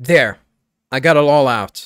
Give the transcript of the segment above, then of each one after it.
There. I got it all out.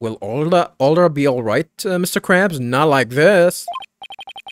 Will Orla, Orla be alright, uh, Mr. Krabs? Not like this.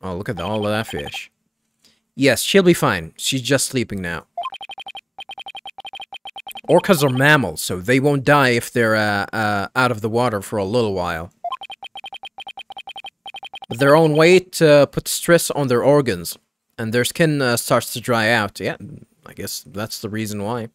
Oh, look at all of that fish. Yes, she'll be fine. She's just sleeping now. Orcas are mammals, so they won't die if they're uh, uh, out of the water for a little while. Their own weight uh, puts stress on their organs, and their skin uh, starts to dry out. Yeah, I guess that's the reason why.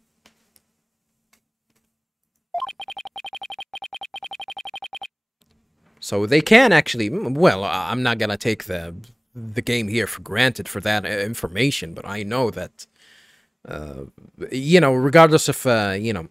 So they can actually, well, I'm not gonna take the the game here for granted for that uh, information, but I know that, uh, you know, regardless of, uh, you know,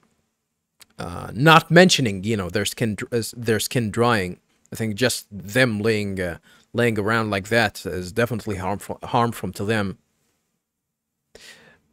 uh, not mentioning, you know, their skin their skin drying, I think just them laying uh, laying around like that is definitely harmful harmful to them.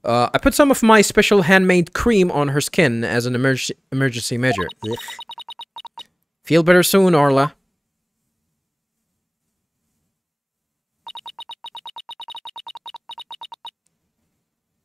Uh, I put some of my special handmade cream on her skin as an emergency emergency measure. Feel better soon, Orla.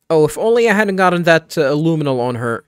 Oh, if only I hadn't gotten that uh, luminol on her.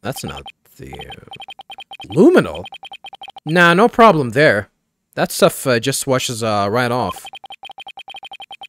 That's not the... Uh, luminol? Nah, no problem there. That stuff uh, just washes uh, right off.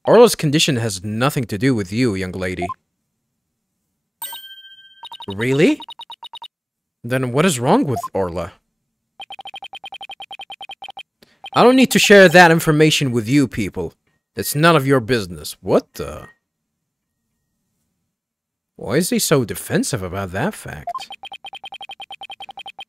Orla's condition has nothing to do with you, young lady. Really? Then what is wrong with Orla? I don't need to share that information with you people. It's none of your business. What the... Why is he so defensive about that fact?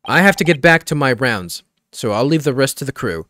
I have to get back to my rounds, so I'll leave the rest to the crew.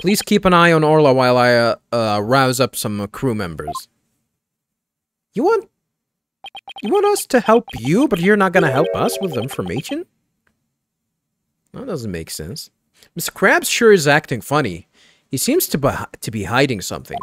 Please keep an eye on Orla while I uh, uh, rouse up some crew members. You want... You want us to help you, but you're not gonna help us with information? That doesn't make sense. Mr. Krabs sure is acting funny. He seems to, be to be hiding something.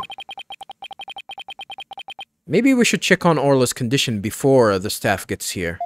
Maybe we should check on Orla's condition before the staff gets here.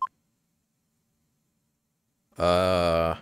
Uh...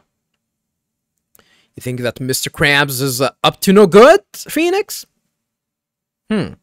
You think that Mr. Krabs is uh, up to no good, Phoenix? Hmm.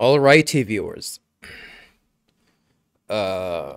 Alrighty, viewers. Uh...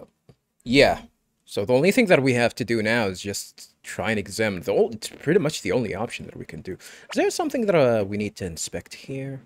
Yeah. So the only thing that we have to do now is just try and examine. The old, it's pretty much the only option that we can do. Is there something that uh, we need to inspect here?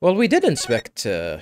Well, we did inspect, uh,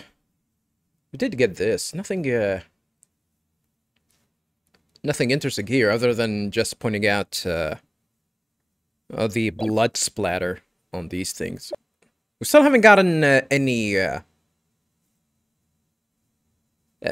we did get this. Nothing, uh, nothing interesting here other than just pointing out, uh, uh the blood splatter on these things. We still haven't gotten uh, any, uh,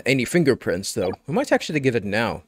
any fingerprints, though. We might actually get it now.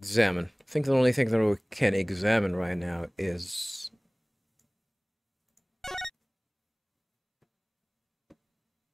Examine. I think the only thing that we can examine right now is...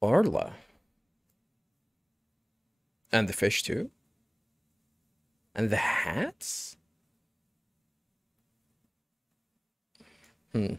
Orla. And the fish, too. And the hats? Hmm.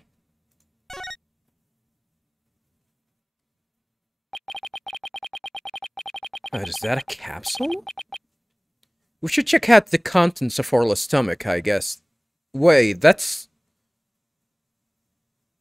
is that a capsule? We should check out the contents of Orla's stomach, I guess. Wait, that's...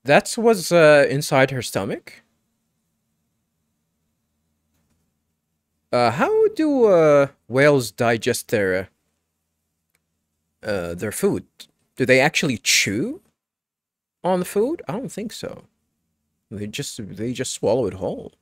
That's what's uh, inside her stomach? Uh, how do uh, whales digest their uh, uh, their food? Do they actually chew on the food? I don't think so. They just they just swallow it whole.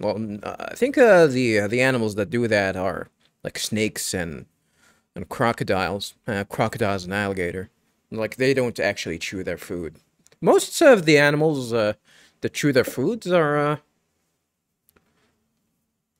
Well, I think uh, the uh, the animals that do that are like snakes and and crocodiles, uh, crocodiles and alligator. Like they don't actually chew their food. Most of the animals uh, that chew their foods are uh,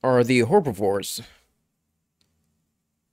are the herbivores.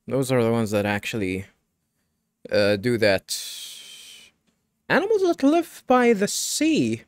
Those are the ones that actually uh, do that. Animals that live by the sea,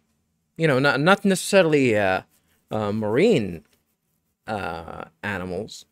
you know, not not necessarily uh, uh, marine uh, animals.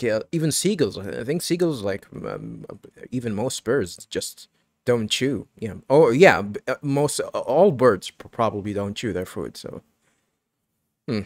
Yeah, even seagulls. I think seagulls, like um, even most birds, just don't chew. You know. Oh yeah, uh, most all birds probably don't chew their food. So, hmm.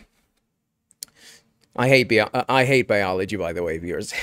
I hate bio I hate biology, by the way, viewers.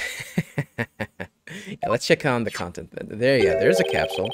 yeah, let's check on the content. There, yeah, there's a capsule.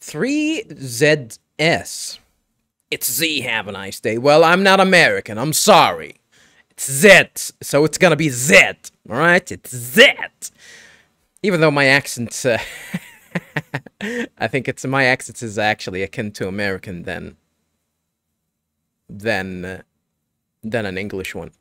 Three Z S. It's Z, have a nice day. Well, I'm not American, I'm sorry. It's Z, so it's gonna be Z, alright? It's Z! Even though my accent, uh, I think it's my accent is actually akin to American than, than, uh, than an English one.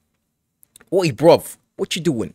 Oi, bruv, what you doing?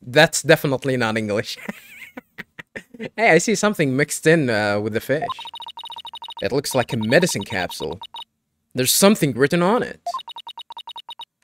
That's definitely not English. hey, I see something mixed in uh, with the fish. It looks like a medicine capsule. There's something written on it.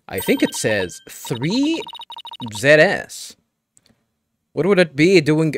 I think it says 3ZS. What would it be doing?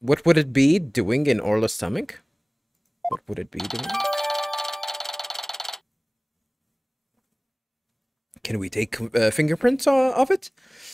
What would it be doing in Orla's stomach? What would it be doing? Can we take uh, fingerprints of it?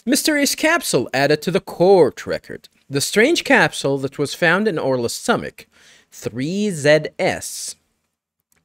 Mysterious capsule added to the court record. The strange capsule that was found in Orla's stomach, 3ZS,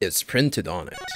is printed on it.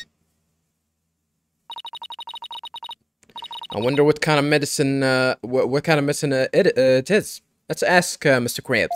I wonder what kind of medicine, uh, what, what kind of medicine uh, it, uh, it is. Let's ask uh, Mr. Krabs.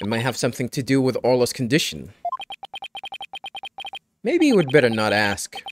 It might have something to do with Orla's condition. Maybe we'd better not ask.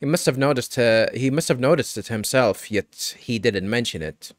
He must have noticed. Uh, he must have noticed it himself, yet he didn't mention it.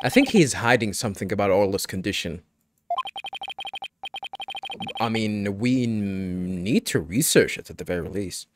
I think he is hiding something about Orla's condition. I mean, we need to research it at the very least.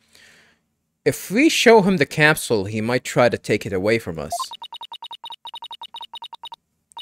If we show him the capsule, he might try to take it away from us.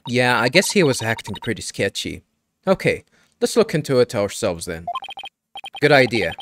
Yeah, I guess he was acting pretty sketchy. Okay, let's look into it ourselves then. Good idea.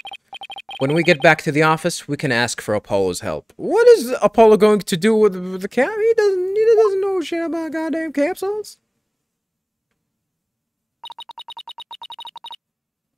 When we get back to the office, we can ask for Apollo's help. What is Apollo going to do with, the cap? He doesn't. He doesn't know shit about goddamn capsules.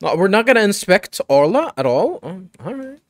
No, we're not gonna inspect Orla at all. Oh, all right.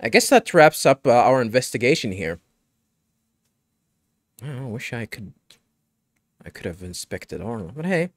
I guess that wraps up uh, our investigation here. I wish I could. I could have inspected Orla, but hey.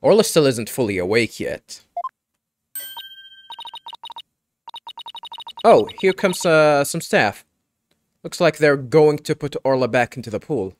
Orla still isn't fully awake yet. Oh, here comes uh, some staff. Looks like they're going to put Orla back into the pool.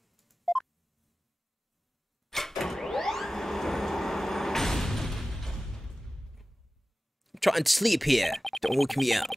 Trying to sleep here. Don't wake me up.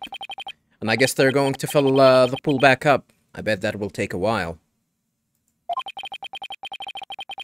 And I guess they're going to fill uh, the pool back up. I bet that will take a while.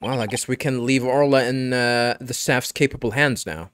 Well, I guess we can leave Orla in uh, the staff's capable hands now.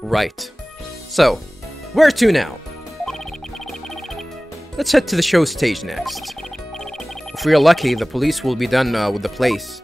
Right. So, where to now? Let's head to the show stage next. If we are lucky, the police will be done uh, with the place.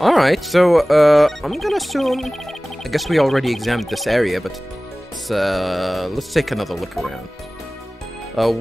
Alright, so uh, I'm gonna assume... I guess we already examined this area, but let's, uh, let's take another look around. Uh,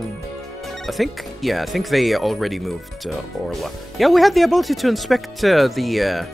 I think, yeah, I think they already moved uh, Orla. Yeah, we had the ability to inspect uh, the uh,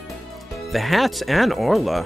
the hats and Orla.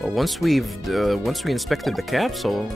But once we've uh, once we inspected the capsule,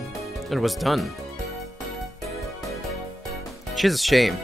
it was done. Which is a shame.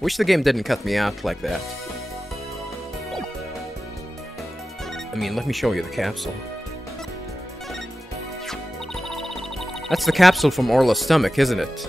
Wish the game didn't cut me out like that. I mean, let me show you the capsule. That's the capsule from Orla's stomach, isn't it?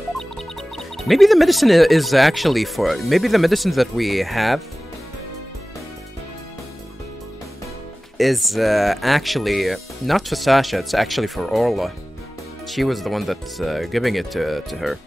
Maybe the medicine is actually for... Maybe the medicine that we have is uh, actually not for Sasha, it's actually for Orla. She was the one that's uh, giving it to, to her.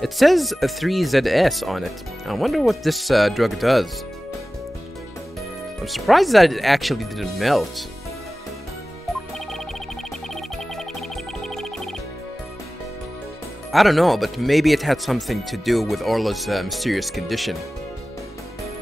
It says 3ZS on it. I wonder what this uh, drug does. I'm surprised that it actually didn't melt. I don't know, but maybe it had something to do with Orla's uh, mysterious condition.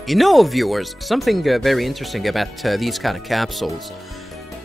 You know, viewers, something uh, very interesting about uh, these kind of capsules.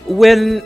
When...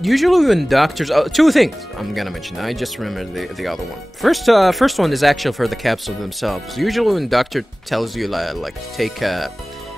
Usually when doctors... Uh, two things I'm gonna mention. I just remember the, the other one. First, uh, first one is actually for the capsule themselves. Usually when doctor tells you, like, like take a,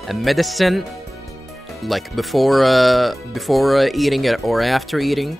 a medicine, like, before, uh, before uh, eating it or after eating,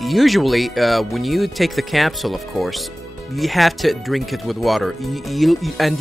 usually, uh, when you take the capsule, of course, you have to drink it with water. You, you, you, and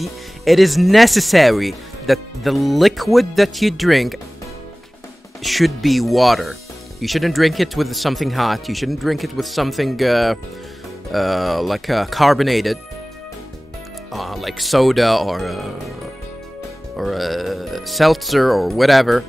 it is necessary that the liquid that you drink should be water. You shouldn't drink it with something hot. You shouldn't drink it with something uh, uh, like uh, carbonated. uh, like soda or uh, or a seltzer or whatever.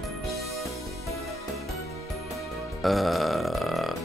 Uh,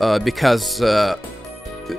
uh, because uh,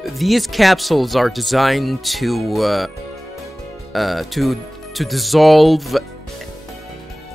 these capsules are designed to uh, uh, to to dissolve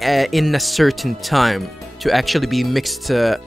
uh, in a certain time to actually be mixed uh,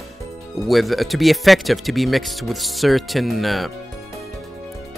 with uh, to be effective to be mixed with certain uh,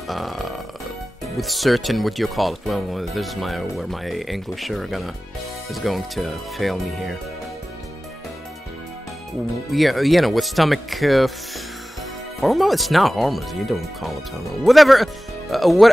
uh, with certain what do you call it? Well uh, this is my where my english are gonna is going to fail me here. Yeah you know with stomach uh, hormone it's not hormones you don't call it hormone whatever uh, what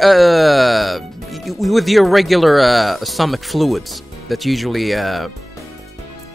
with your regular uh, stomach fluids that usually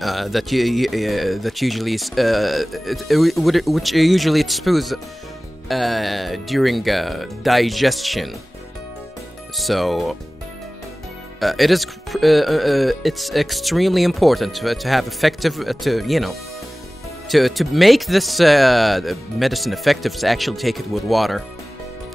uh that you uh, that usually is, uh, it, it, which usually it's supposed uh, during uh, digestion. So it is it's extremely important to, to have effective to you know to to make this medicine effective to actually take it with water.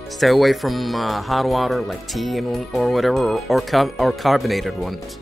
Stay away from hot water like tea and or whatever or or, car- or carbonated ones.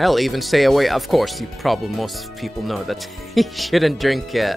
Hell, even stay away. Of course, you probably most people know that you shouldn't drink uh,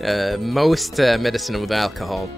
uh, most uh, medicine with alcohol,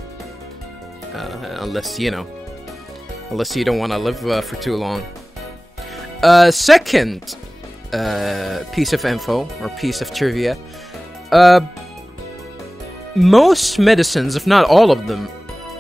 uh, unless you know, unless you don't want to live uh, for too long. Uh, second piece of info or piece of trivia: most medicines, if not all of them,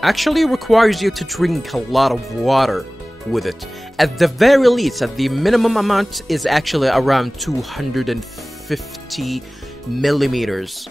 actually requires you to drink a lot of water with it. At the very least, at the minimum amount is actually around 250 millimeters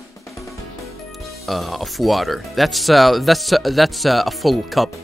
uh, of water. That's uh, that's uh, that's uh, a full cup,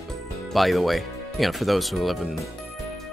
by the way. You know, for those who live in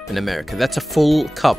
in America, that's a full cup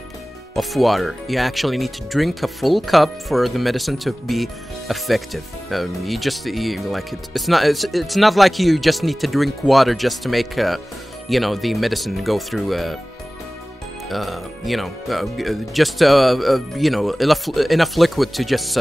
of water. You actually need to drink a full cup for the medicine to be effective. Um, you just you, like it, it's not it's, it's not like you just need to drink water just to make uh, you know the medicine go through. Uh, uh, you know, uh, just uh, uh, you know enough enough liquid to just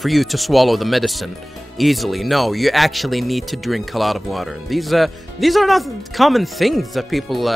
for you to swallow the medicine easily. No, you actually need to drink a lot of water. And these these are not common things that people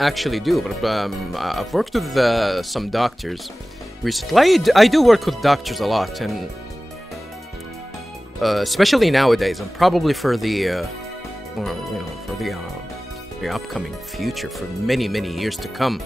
actually do. But um, I've worked with uh, some doctors recently. I do work with doctors a lot, and uh, especially nowadays, and probably for the uh, or, you know for the uh, the upcoming future for many many years to come.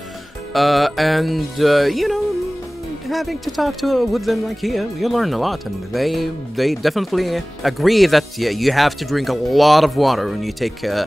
Uh, and uh, you know, having to talk to with them like yeah, you learn a lot, and they they definitely agree that yeah, you have to drink a lot of water when you take uh,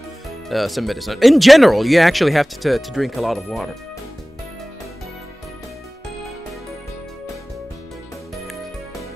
uh, some medicine. In general, you actually have to, to, to drink a lot of water.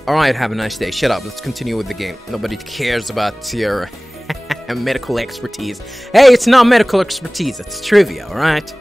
All right, have a nice day. Shut up. Let's continue with the game. Nobody cares about your medical expertise. Hey, it's not medical expertise. It's trivia. All right.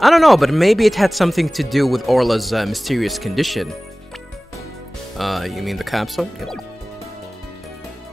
I don't know, but maybe it had something to do with Orla's uh, mysterious condition. Uh, you mean the capsule? Yep.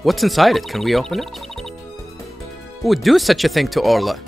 What's inside it? Can we open it? Who would do such a thing to Orla?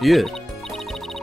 Yeah.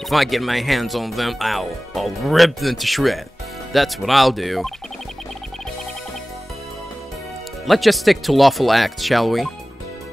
If I get my hands on them, I'll, I'll rip them to shred. That's what I'll do. Let's just stick to lawful acts, shall we?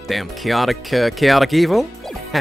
Damn, chaotic, uh, chaotic evil?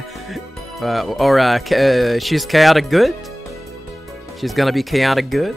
uh, or, uh, uh, she's chaotic good? She's gonna be chaotic good?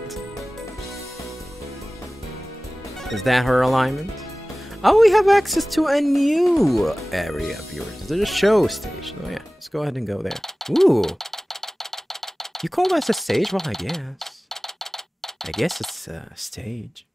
Is that her alignment? Oh, we have access to a new area of yours. There's a show stage. Oh yeah, let's go ahead and go there. Ooh. You call that a stage? Well, I guess. I guess it's a stage.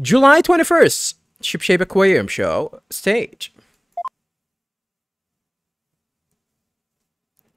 July 21st, Shipshape Aquarium Show, stage.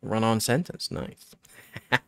Run on sentence, nice.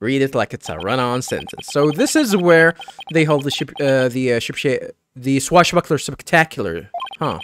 Read it like it's a run-on sentence. So this is where they hold the ship, uh, the uh, shipshape, the swashbuckler spectacular, huh?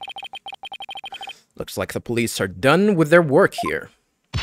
Looks like the police are done with their work here.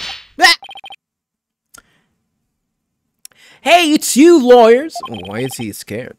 Hey, it's you, lawyers! Why is he scared?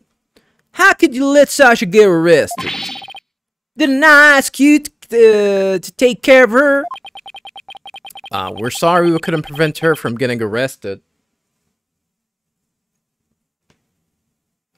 How could you let Sasha get arrested? Didn't I ask you to, uh, to take care of her? Uh, we're sorry we couldn't prevent her from getting arrested.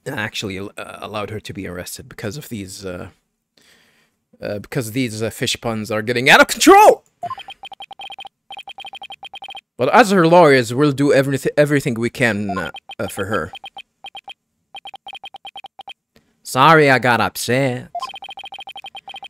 Actually, uh, allowed her to be arrested because of these, uh, uh, because these uh, fish puns are getting out of control. But as her lawyers, we'll do everything everything we can uh, for her. Sorry I got upset.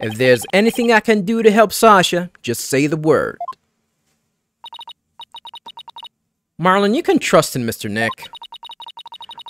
If there's anything I can do to help Sasha, just say the word. Marlon, you can trust in Mr. Nick.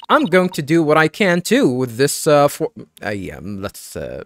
I'm going to do what I can too with this, uh, for, uh yeah, let's, uh,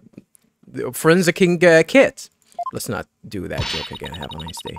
forensicing uh, kit. Let's not do that joke again. Have a nice day.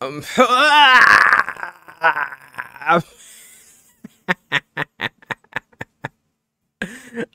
Um,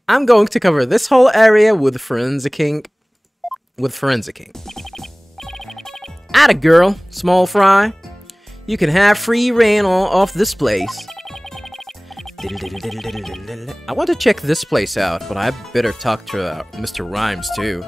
I'm going to cover this whole area with forensicing, with forensicing. Atta girl, small fry. You can have free reign off this place. I want to check this place out, but I better talk to uh, Mr. Rimes too.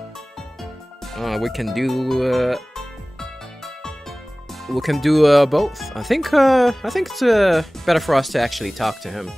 Uh, we can do. Uh, we can do uh, both. I think. Uh, I think it's uh, better for us to actually talk to him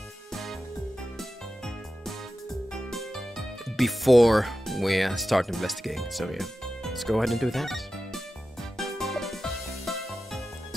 before we uh, start investigating. So yeah, let's go ahead and do that.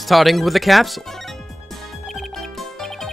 Starting with the capsule.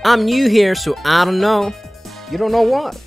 I'm new here, so I don't know. You don't know what?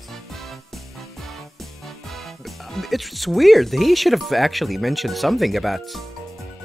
It's weird. He should have actually mentioned something about.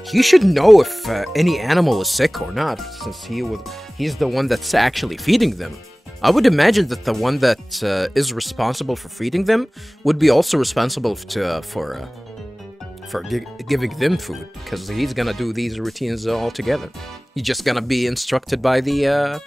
He should know if uh, any animal is sick or not, since he would. He's the one that's actually feeding them. I would imagine that the one that uh, is responsible for feeding them would be also responsible to, uh, for uh, for gi giving them food, because he's gonna do these routines all together. He's just gonna be instructed by the uh,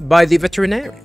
by the veterinarian.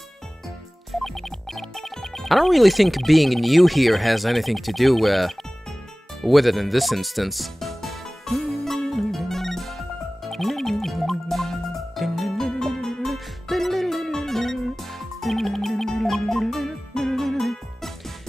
I don't really think being new here has anything to do uh, with it in this instance.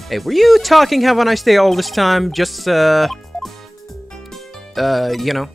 Hey, were you talking have a nice day all this time? Just, uh... Uh, you know,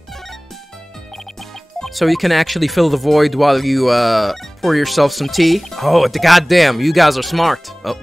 so you can actually fill the void while you uh, pour yourself some tea. Oh, the goddamn, you guys are smart. Oh,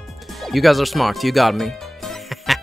you guys are smart. You got me.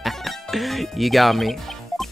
you got me.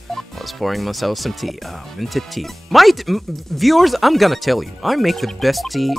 I was pouring myself some tea. Uh, minted tea. My viewers, I'm gonna tell you, I make the best tea.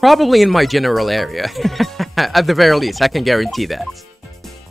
Probably in my general area. At the very least, I can guarantee that.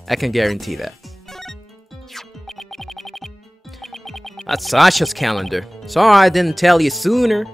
I can guarantee that. That's Sasha's calendar. Sorry I didn't tell you sooner.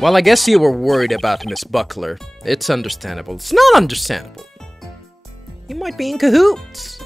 Well, I guess you were worried about Miss Buckler. It's understandable. It's not understandable. You might be in cahoots.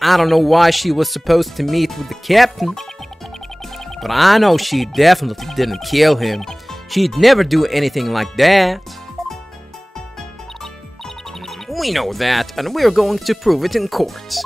I don't know why she was supposed to meet with the captain. But I know she definitely didn't kill him. She'd never do anything like that. We know that, and we're going to prove it in court.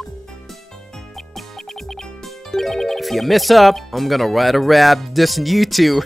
If you mess up, I'm gonna write a rap dissing you two.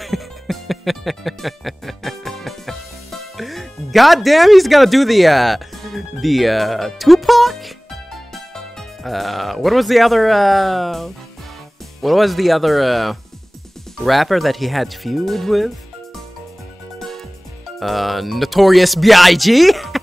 God damn, he's gonna do the, uh, the, uh, Tupac? Uh, what was the other, uh, what was the other, uh, rapper that he had feud with? Uh, Notorious B.I.G.?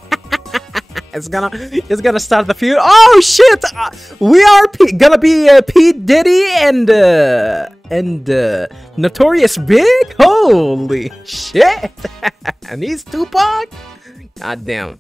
It's gonna, it's gonna start the feud. Oh shit! Uh, we are P gonna be uh, P. Diddy and uh, and uh, Notorious Big. Holy shit! and he's Tupac. God damn.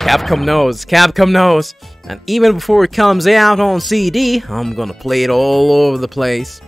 Capcom knows. Capcom knows. And even before it comes out on CD, I'm gonna play it all over the place.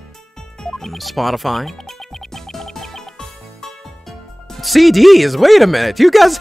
On Spotify. CDs. Wait a minute. You guys.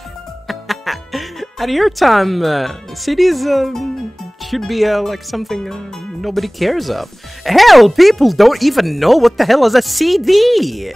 At your time, uh, CDs um, should be uh, like something uh, nobody cares of. Hell, people don't even know what the hell is a CD.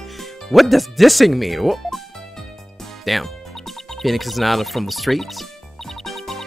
What does dissing mean? What? Damn. Phoenix is not from the streets.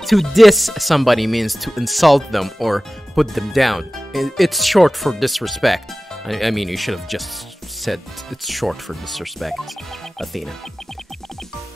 To diss somebody means to insult them or put them down. It's short for disrespect. I, I mean, you should have just said it's short for disrespect, Athena.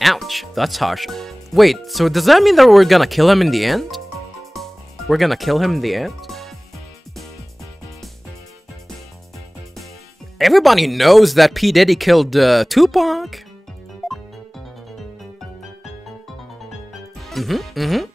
Ouch, that's harsh. Wait, so does that mean that we're gonna kill him in the end? We're gonna kill him in the end? Everybody knows that P. Diddy killed uh, Tupac. Mm-hmm, mm-hmm.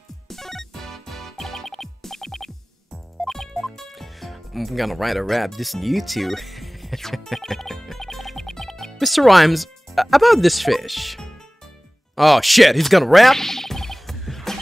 I'm gonna write a rap. This new too. Mr. Rimes, about this fish. Oh shit, he's gonna rap?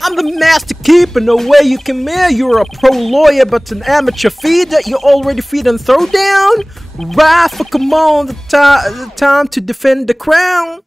I'm the master keeper, no way you can mail. You're a pro lawyer, but an amateur feeder. You already feed and throw down. Rifle, come on, the, the time to defend the crown.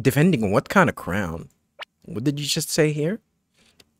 Defending what kind of crown? What did you just say here?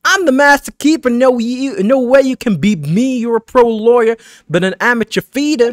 I'm the master keeper. No, you, no way you can beat me. You're a pro lawyer, but an amateur feeder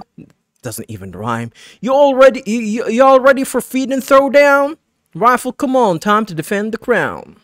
doesn't even rhyme. You already, you, you all ready for feed and throw down? Rifle, come on, time to defend the crown.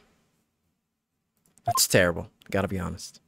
That's terrible. Gotta be honest.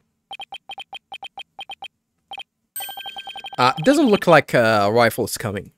Uh, doesn't look like uh, rifle is coming.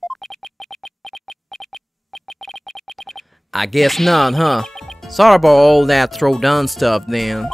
I guess not, huh? Sorry about all that throw down stuff, then.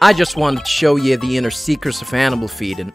I just wanted to show you the inner secrets of animal feeding.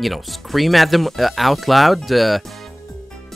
You know, scream at them uh, out loud uh,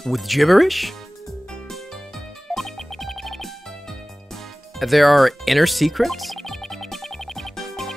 with gibberish? There are inner secrets?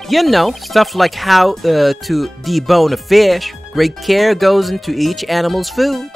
You know, stuff like how uh, to debone a fish. Great care goes into each animal's food.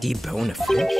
Debone a fish?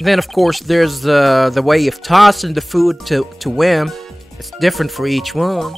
Then, of course, there's uh, the way of tossing the food to, to whim. It's different for each one.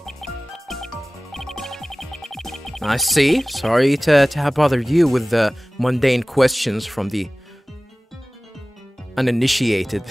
I see. Sorry to, to have bothered you with the mundane questions from the uninitiated.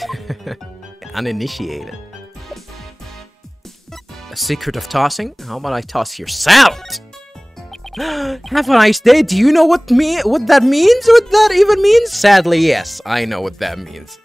uninitiated. A secret of tossing? How about I toss your salad? Have a nice day. Do you know what me what that means? What that even means? Sadly, yes, I know what that means.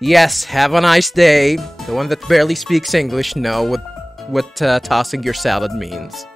Yes, have a nice day. The one that barely speaks English know what what uh, tossing your salad means.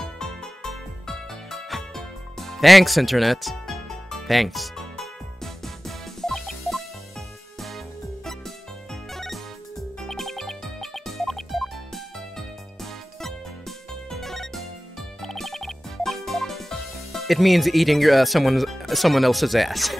Thanks, internet. Thanks. It means eating uh, someone someone else's ass.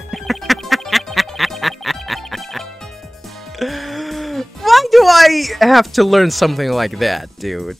Why do I have to learn something like that, dude?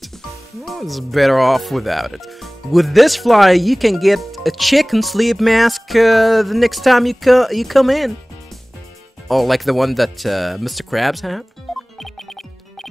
I was better off without it. With this fly, you can get a chicken sleep mask uh, the next time you co you come in. Oh, like the one that uh, Mr. Krabs had?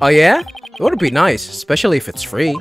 Oh yeah? It would be nice, especially if it's free.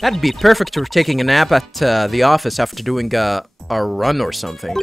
That'd be perfect for taking a nap at uh, the office after doing a, a run or something.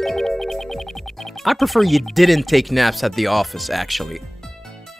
I prefer you didn't take naps at the office, actually.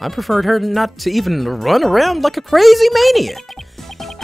I preferred her not to even run around like a crazy maniac.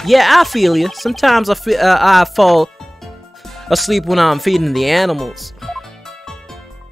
Yeah, I feel you. Sometimes I, feel, uh, I fall asleep when I'm feeding the animals.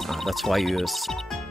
Oh, that's why you,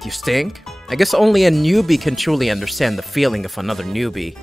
you stink? I guess only a newbie can truly understand the feeling of another newbie.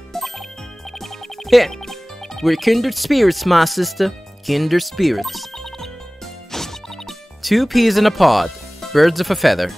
Yeah, we're kindred spirits, my sister. Kindred spirits. Two peas in a pod. Birds of a feather.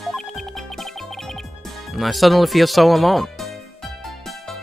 And I suddenly feel so alone.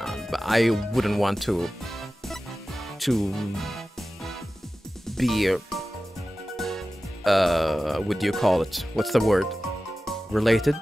Um, I wouldn't want to... To... Be... Uh... What do you call it? What's the word? Related?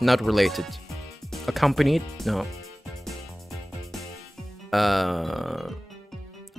Not related. Accompanied? No. Uh...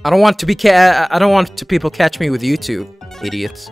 I don't want to be ca I don't want to people catch me with YouTube, idiots.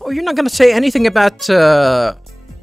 Oh, you're not gonna say anything about uh,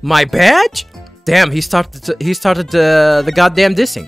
my badge? Damn, he started he started uh, the goddamn dissing.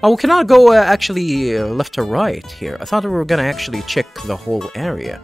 Oh, we cannot go uh, actually uh, left or right here. I thought we were gonna actually check the whole area.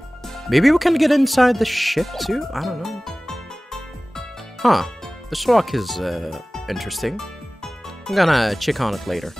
Maybe we can get inside the ship too? I don't know. Huh. This rock is uh, interesting. I'm gonna check on it later.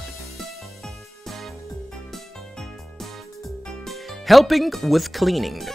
Helping with cleaning.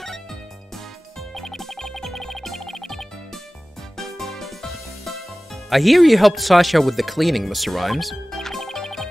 I hear you helped Sasha with the cleaning, Mr. Rimes.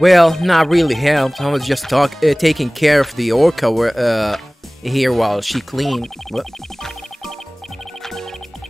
Well, not really helped. I was just talk uh, taking care of the orca uh, here while she cleaned. What?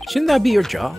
Shouldn't that be your job?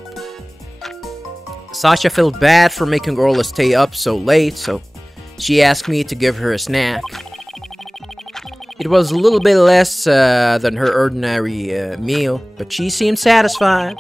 Sasha felt bad for making Orla stay up so late, so she asked me to give her a snack. It was a little bit less uh, than her ordinary uh, meal, but she seemed satisfied.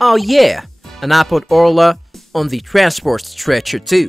Oh yeah, and I put Orla on the transport stretcher too.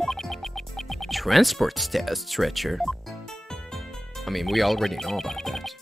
Transport stretcher? I mean, we already know about that.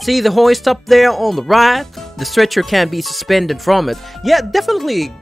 See the hoist up there on the right? The stretcher can be suspended from it. Yeah, definitely.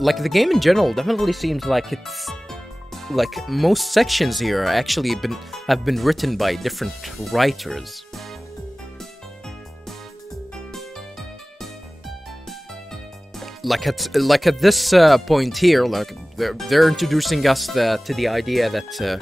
Like, the game in general definitely seems like it's... Like, most sections here are actually been have been written by different writers. Like at like at this uh, point here, like they're they're introducing us the, to the idea that uh,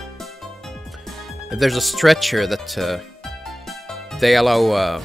there's a stretcher that uh, they allow, um,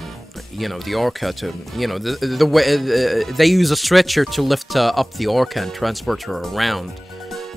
you know, the orca to, you know, the, the way uh, they use a stretcher to lift uh, up the orca and transport her around.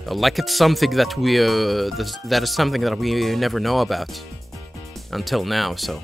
Like it's something that we, uh, that is something that we never know about until now, so,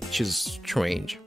which is strange.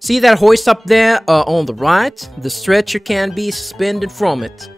See that hoist up there uh, on the right? The stretcher can be suspended from it.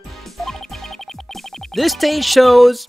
This stage shows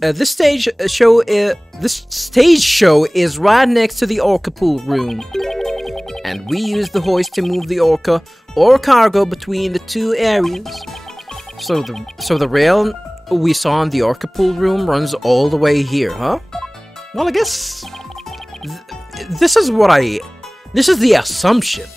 uh, this stage show is this stage show is right next to the orca pool room, and we use the hoist to move the orca or cargo between the two areas. So the so the rail we saw in the orca pool room runs all the way here, huh? Well, I guess th this is what I this is the assumption,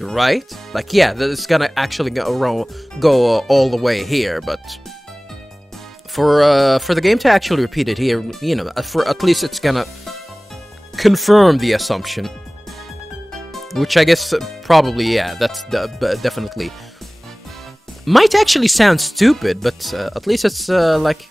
right? Like, yeah, it's gonna actually go go all the way here, but for uh, for the game to actually repeat it here, you know, for at least it's gonna confirm the assumption. Which I guess uh, probably, yeah, that's definitely might actually sound stupid, but uh, at least it's uh, like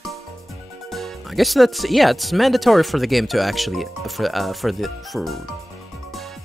I guess that's yeah, it's mandatory for the game to actually for uh, for the for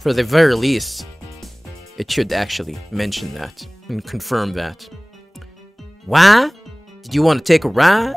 for the very least it should actually mention that and confirm that. Why? Did you want to take a ride?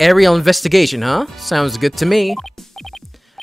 Aerial investigation, huh? Sounds good to me.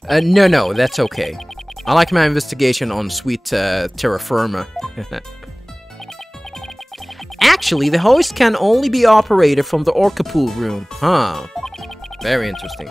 Uh, no, no, that's okay. I like my investigation on sweet uh, terra firma. Actually, the hoist can only be operated from the Orca pool room. Huh. Very interesting.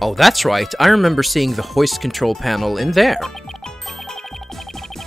Oh, that's right. I remember seeing the hoist control panel in there.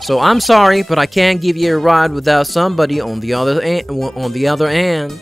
So I'm sorry, but I can't give you a ride without somebody on the other on the other end.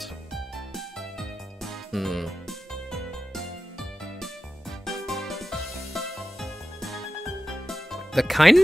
Hmm. The kind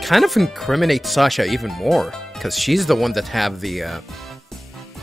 kind of incriminates Sasha even more because she's the one that have the. Uh...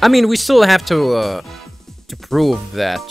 I mean, we still have to uh, to prove that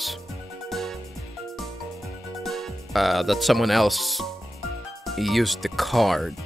uh, that someone else used the card.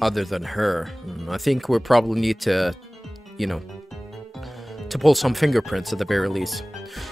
Other than her. Mm, I think we probably need to, you know, to pull some fingerprints at the very least.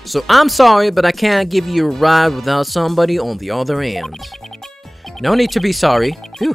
So I'm sorry, but I can't give you a ride without somebody on the other end. No need to be sorry. Phew.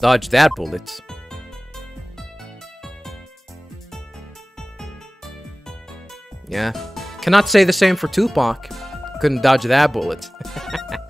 Dodge that bullet. Yeah. Cannot say the same for Tupac. Couldn't dodge that bullet.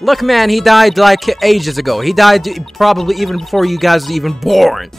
Look, man, he died like ages ago. He died probably even before you guys were even born.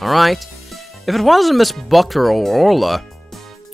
Alright? If it wasn't Miss Buckler or Orla,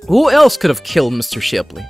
who else could have killed Mr. Shipley?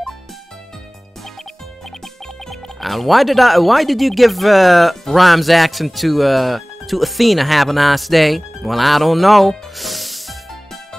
And why did I? Why did you give uh, Rimes accent to uh, to Athena? Have a nice day. Well, I don't know.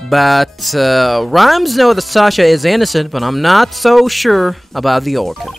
But uh, Rimes know that Sasha is innocent, but I'm not so sure about the Orca.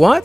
What?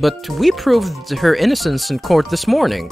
But we proved her innocence in court this morning.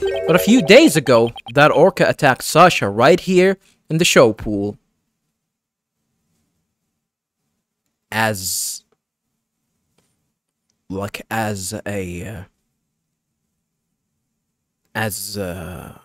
But a few days ago, that orca attacked Sasha right here in the show pool. As... Like, as a... Uh, as a...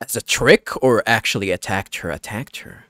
As a trick, or actually attacked her, attacked her?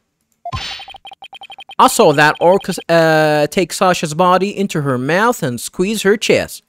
I saw that orca uh, take Sasha's body into her mouth and squeeze her chest.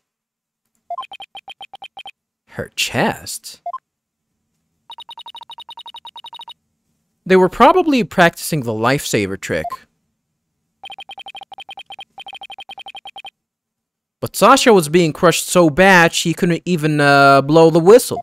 Her chest? They were probably practicing the lifesaver trick. But Sasha was being crushed so bad she couldn't even uh, blow the whistle.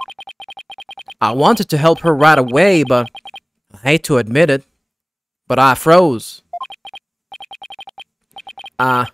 I wanted to help her right away, but I hate to admit it, but I froze. Uh,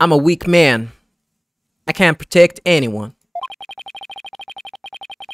I'm a weak man. I can't protect anyone.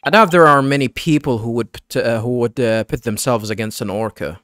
I doubt there are many people who would put, uh, who would uh, put themselves against an orca.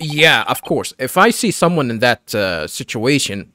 Yeah, of course. If I see someone in that uh, situation,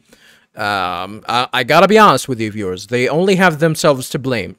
um, I, I, gotta be honest with you, viewers. They only have themselves to blame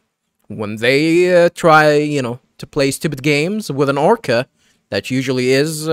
when they uh, try, you know, to play stupid games with an orca that usually is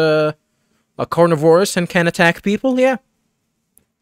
a carnivorous and can attack people. Yeah,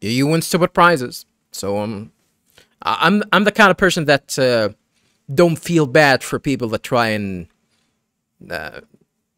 you win stupid prizes. So um, I'm I'm the kind of person that uh, don't feel bad for people that try and uh,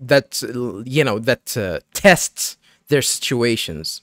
that you know that uh, tests their situations.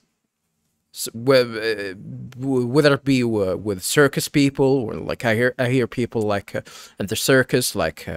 So, uh, whether it be uh, with circus people or like I hear I hear people like uh, at the circus like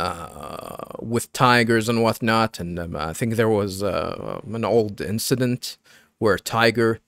uh, with tigers and whatnot, and um, I think there was uh, an old incident where a tiger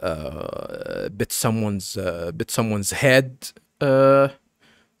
uh, bit someone's uh, bit someone's head uh,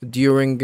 during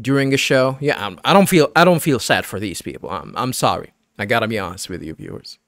during a show. Yeah, I'm, I do not feel I don't feel sad for these people. I'm I'm sorry. I gotta be honest with you, viewers.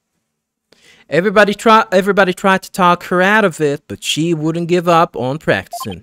Everybody try everybody tried to talk her out of it, but she wouldn't give up on practicing.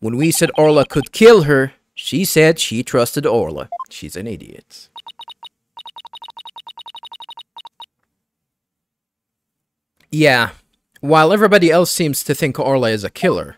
When we said Orla could kill her, she said she trusted Orla. She's an idiot. Yeah, while everybody else seems to think Orla is a killer.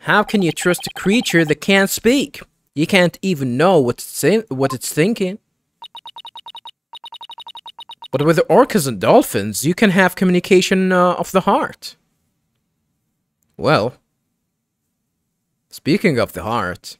How can you trust a creature that can't speak? You can't even know what it's, what it's thinking. But with orcas and dolphins, you can have communication uh, of the heart. Well, speaking of the heart,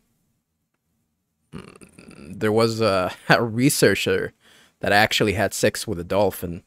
mm, there was a, a researcher that actually had sex with a dolphin. It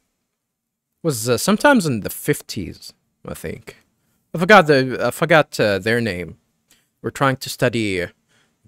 was uh, sometimes in the 50s, I think. I forgot the I forgot uh, their name. We're trying to study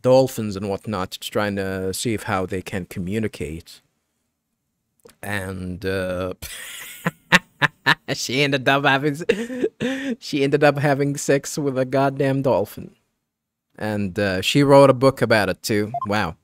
dolphins and whatnot, trying to see if how they can communicate. And uh, she ended up having she ended up having sex with a goddamn dolphin. And uh, she wrote a book about it too. Wow.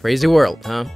Crazy world, huh?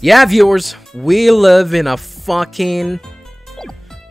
Yeah, viewers, we live in a fucking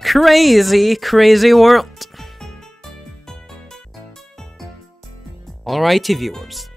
crazy, crazy world. Alrighty, viewers.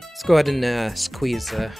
Let's go ahead and uh, squeeze uh,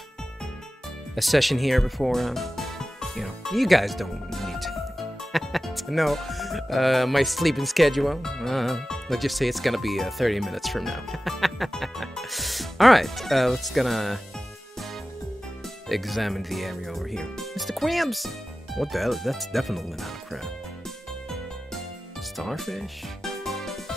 a session here before, um, you know, you guys don't need to to know uh, my sleeping schedule. Uh, let's just say it's gonna be uh, 30 minutes from now. All right, uh, let's gonna examine the area over here. It's the crabs. What the hell? That's definitely not a crab. Starfish.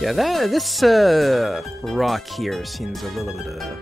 Yeah, that this uh, rock here seems a little bit uh,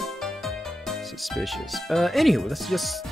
suspicious. Uh, anywho, let's just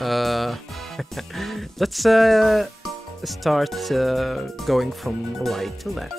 uh, let's uh, start uh, going from right to left.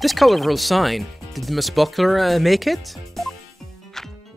This colorful sign, did Miss Buckler uh, make it?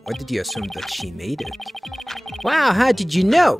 Why did you assume that she made it? Wow, how did you know?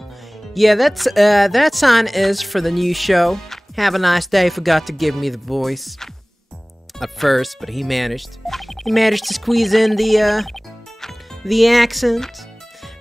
Yeah, that's uh, that sign is for the new show. Have a nice day. Forgot to give me the voice at first, but he managed. He managed to squeeze in the uh, the accent.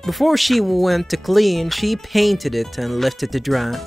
Before she went to clean, she painted it and left it to dry.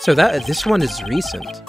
So that this one is recent.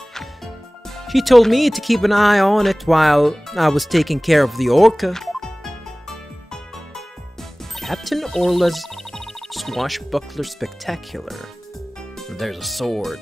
She told me to keep an eye on it while I was taking care of the orca. Captain Orla's Swashbuckler Spectacular. There's a sword.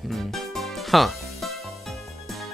Hmm. Huh.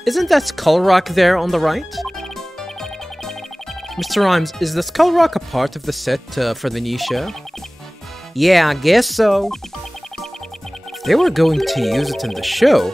Isn't that Skull Rock there on the right? Mr. Rimes, is the Skull Rock a part of the set uh, for the new show? Yeah, I guess so. They were going to use it in the show,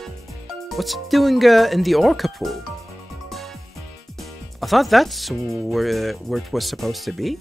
what's it doing uh, in the Orca pool? I thought that's where, where it was supposed to be.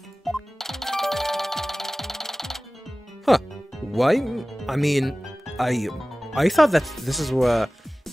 Huh. Why? I mean, I I thought that this is where,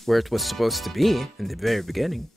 where it was supposed to be in the very beginning.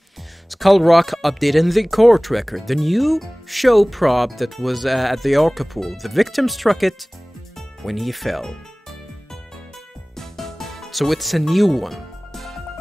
Skull Rock updated the court record. The new show prop that was uh, at the Orca pool. The victim struck it when he fell. So it's a new one.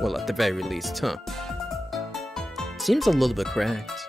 Well, at the very least, huh? Seems a little bit cracked.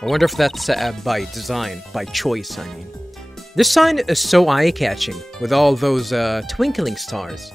I wonder if that's uh, by design, by choice, I mean. This sign is so eye-catching, with all those uh, twinkling stars.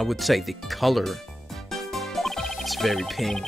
I would say the color. It's very pink.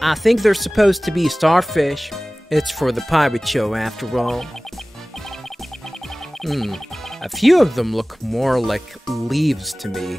I think they're supposed to be starfish. It's for the pirate show, after all. Hmm. A few of them look more like leaves to me.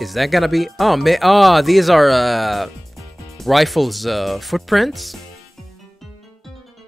Is that gonna be? Oh, ma oh, these are uh, rifles uh, footprints.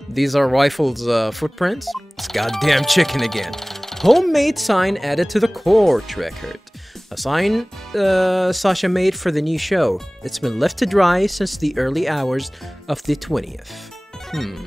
These are rifles uh, footprints. It's goddamn chicken again. Homemade sign added to the court record. A sign uh, Sasha made for the new show. It's been left to dry since the early hours of the 20th. Hmm.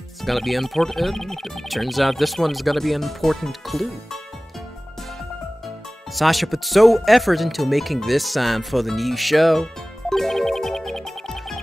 It's gonna be important. turns out this one's gonna be an important clue. Sasha put so effort into making this sign for the new show.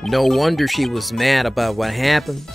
No wonder she was mad about what happened.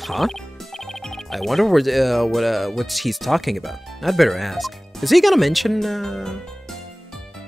Huh? I wonder what uh, what uh, what's he's talking about. I'd better ask. Is he gonna mention uh,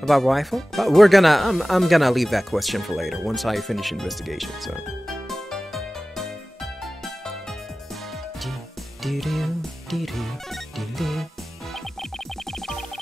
about rifle? Uh, we're gonna. I'm I'm gonna leave that question for later once I finish investigation. So.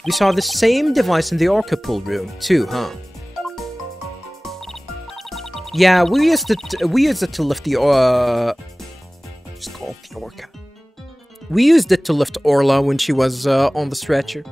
We saw the same device in the Orca pool room too, huh? Yeah, we used it. We used it to lift the. Uh, it's called the Orca. We used it to lift Orla when she was uh, on the stretcher.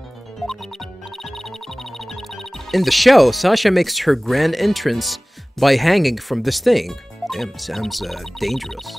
In the show, Sasha makes her grand entrance by hanging from this thing. Damn, sounds uh, dangerous.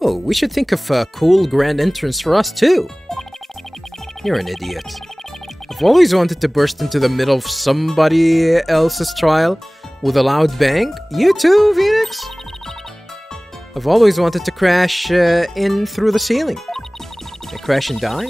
Oh, we should think of a cool grand entrance for us too. You're an idiot. I've always wanted to burst into the middle of somebody else's trial with a loud bang. You too, Phoenix? I've always wanted to crash uh, in through the ceiling. I crash and die?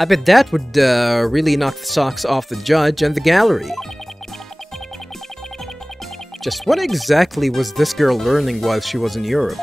I bet that would uh, really knock the socks off the judge and the gallery. Just what exactly was this girl learning while she was in Europe?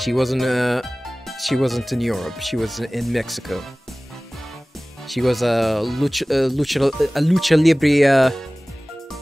She wasn't, uh, she wasn't in Europe. She was in Mexico. She was a lucha, uh, lucha, a lucha libre uh,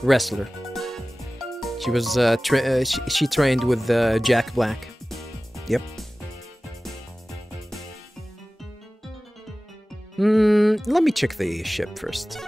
wrestler. She was, uh, tra uh, she, she, trained with uh, Jack Black. Yep. Hmm, let me check the ship first.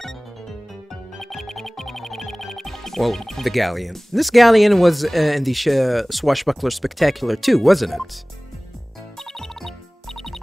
Well, the galleon. This galleon was uh, in the uh, Swashbuckler Spectacular too, wasn't it?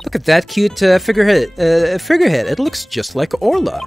Look at that cute uh, figurehead. Uh, figurehead. It looks just like Orla.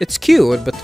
It's cute, but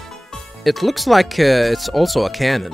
it looks like uh, it's also a cannon.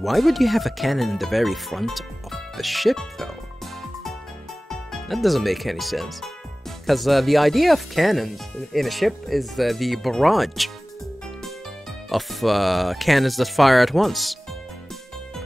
Why would you have a cannon in the very front the ship, though. That doesn't make any sense. Because uh, the idea of cannons in a ship is uh, the barrage of uh, cannons that fire at once.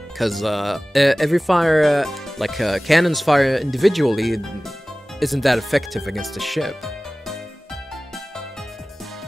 Because uh, every fire, uh, like uh, cannons fire individually, isn't that effective against a ship.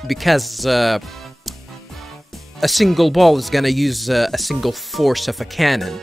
Because a single ball is gonna use a single force of a cannon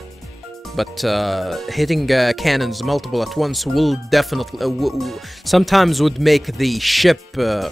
but uh, hitting uh, cannons multiple at once will definitely uh, sometimes would make the ship uh,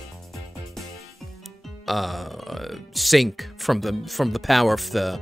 uh, sink from the from the power of the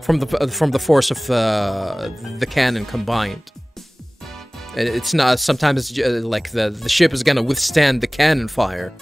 from the from the force of uh, the cannon combined. It's not sometimes it's like the the ship is gonna withstand the cannon fire,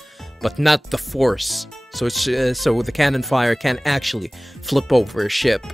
but not the force. So it's so the cannon fire can actually flip over a ship.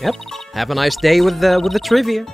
Yep. Have a nice day with the with the trivia.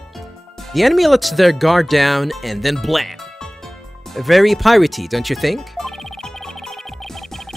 The enemy lets their guard down and then blam. Very piratey, don't you think?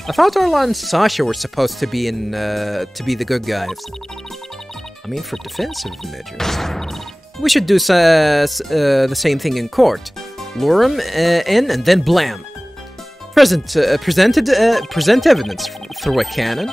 I thought Orla and Sasha were supposed to be in uh, to be the good guys. I mean, for defensive measures. We should do uh, uh, the same thing in court. Lure him uh, in and then blam. Present, uh, presented, uh, present evidence through a cannon.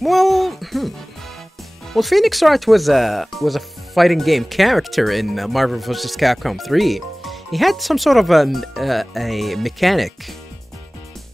Well, hmm. Well, Phoenix Wright was a was a fighting game character in uh, Marvel vs. Capcom 3. He had some sort of a, uh, a mechanic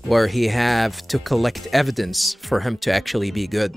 where he have to collect evidence for him to actually be good.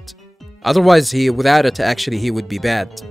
Otherwise, he without it, actually, he would be bad.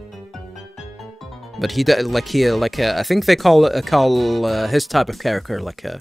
But he like he like uh, I think they call uh, call uh, his type of character like a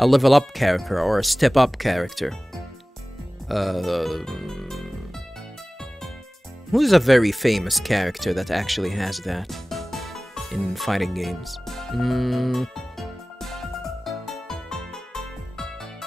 a level up character or a step up character. Um, who's a very famous character that actually has that in fighting games? Mm.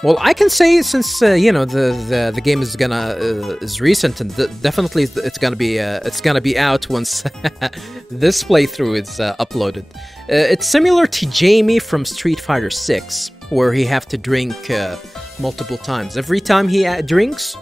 Well, I can say since uh, you know the, the the game is gonna uh, is recent and definitely it's gonna be uh, it's gonna be out once this playthrough is uh, uploaded. Uh, it's similar to Jamie from Street Fighter 6, where he have to drink uh, multiple times. Every time he drinks,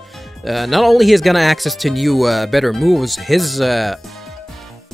uh, not only he's gonna access to new uh, better moves, his uh,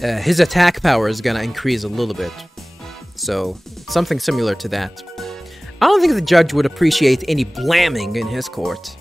uh, his attack power is gonna increase a little bit. So something similar to that. I don't think the judge would appreciate any blamming in his court.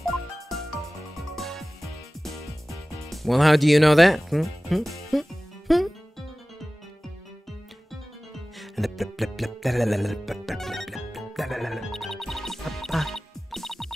Well, how do you know that? Hmm? Hmm? Hmm? Hmm?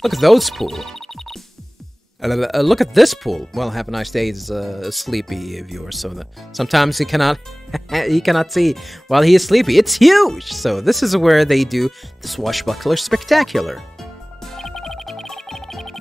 Look at those pool. Uh, uh, look at this pool. Well, have a nice day is uh, sleepy viewer, so that sometimes he cannot he cannot see while he is sleepy. It's huge. So this is where they do the swashbuckler spectacular.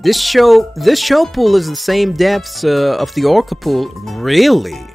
This show this show pool is the same depths uh, of the orca pool. Really?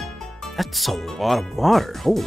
That's a lot of water. Holy.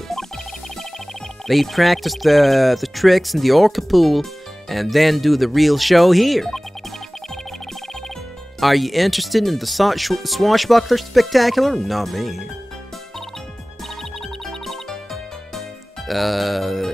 They practice the the tricks in the orca pool and then do the real show here. Are you interested in the swashbuckler spectacular? Not me. Uh,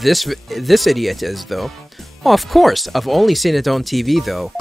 this this idiot is though. Oh, of course. I've only seen it on TV though.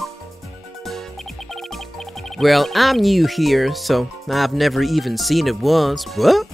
Well, I'm new here, so I've never even seen it once. What?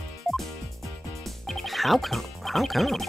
How come? How come?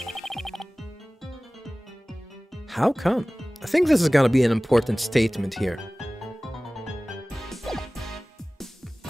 How come? I think this is gonna be an important statement here.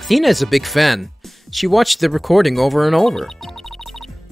Athena is a big fan. She watched the recording over and over.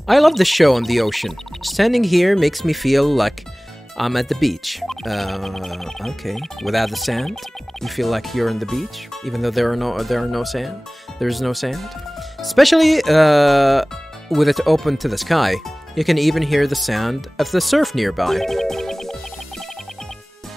I love the show on the ocean. Standing here makes me feel like I'm at the beach. Uh, okay. Without the sand, you feel like you're on the beach, even though there are no there are no sand. There's no sand. Especially uh, with it open to the sky, you can even hear the sound of the surf nearby.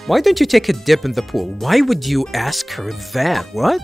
Why don't you take a dip in the pool? Why would you ask her that? What?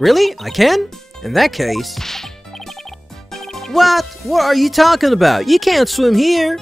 Really? I can? In that case... What? What are you talking about? You can't swim here!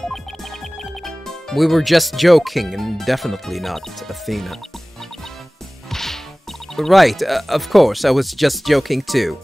We were just joking, and definitely not Athena. Right, uh, of course, I was just joking too.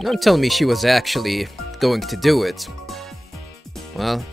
Don't tell me she was actually going to do it. Well,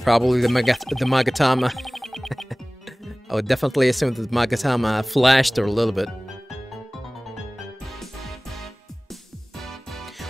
probably the, Magat the Magatama I would definitely assume that Magatama flashed her a little bit.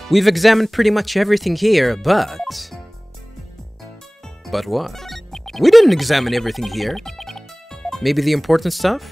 We've examined pretty much everything here, but... But what? We didn't examine everything here. Maybe the important stuff?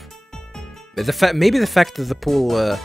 The fa maybe the fact that the pool... Uh,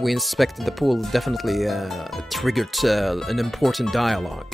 we inspected the pool definitely uh, triggered uh, an important dialogue.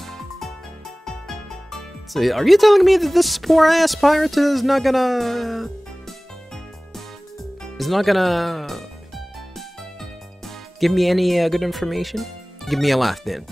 So, are you telling me that this poor ass pirate is not gonna is not gonna give me any uh, good information? Give me a laugh then.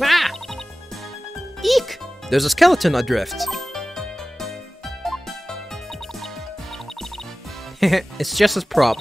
Ah! Eek! There's a skeleton adrift. it's just a prop.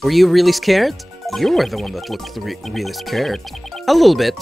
Were you really scared? You were the one that looked re really scared. A little bit.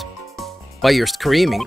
By your screaming.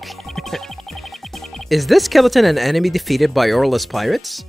Is this skeleton an enemy defeated by Orla's pirates?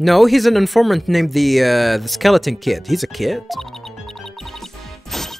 No, he's an informant named the, uh, the Skeleton Kid. He's a kid.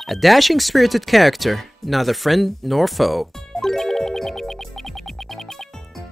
A dashing, spirited character, neither friend nor foe.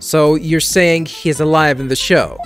So you're saying he's alive in the show?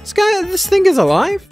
This guy, this thing is alive?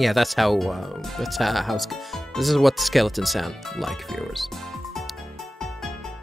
Yeah, that's how, uh, that's how, how this is what skeletons sound like, viewers.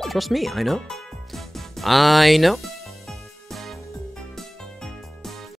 Trust me, I know. I know.